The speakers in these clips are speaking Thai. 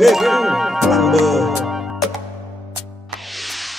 เลขพลังเบอร์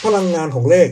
พลังงานของเลข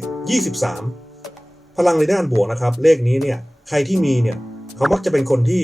23 พลังในด้านบวกนะครับ เลขนี้เนี่ยใครที่มีเนี่ยเขามักจะเป็นคนที่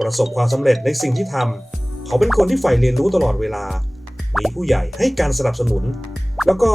ประสบความสำเร็จในสิ่งที่ทำเขาเป็นคนที่ใฝ่เรียนรู้ตลอดเวลา มีผู้ใหญ่ให้การสนับสนุน แล้วก็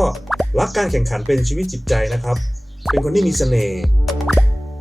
รักการแข่งขันเป็นชีวิตจิตใจนะครับ เป็นคนที่มีเสน่ห์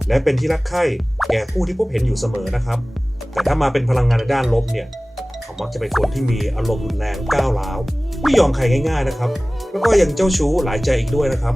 และเป็นที่รักใคร่แก่ผู้ที่พบเห็นอยู่เสมอนะครับ แต่ถ้ามาเป็นพลังงานในด้านลบเนี่ย เขามักจะเป็นคนที่มีอารมณ์รุนแรงก้าวร้าวไม่ยอมใครง่าย ๆนะครับ แล้วก็ยังเจ้าชู้หลายใจอีกด้วยนะครับ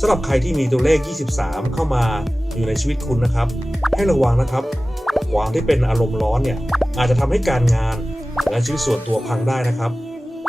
สำหรับใครที่มีตัวเลข 23 เข้ามาอยู่ในชีวิตคุณนะครับ ให้ระวังนะครับความที่เป็นอารมณ์ร้อนเนี่ยอาจจะทำให้การงานและชีวิตส่วนตัวพังได้นะครับ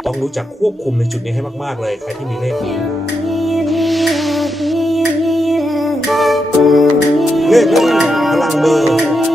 ต้องรู้จักควบคุมในจุดนี้ให้มากๆเลย ใครที่มีเลขนี้เลขพลังเบอร์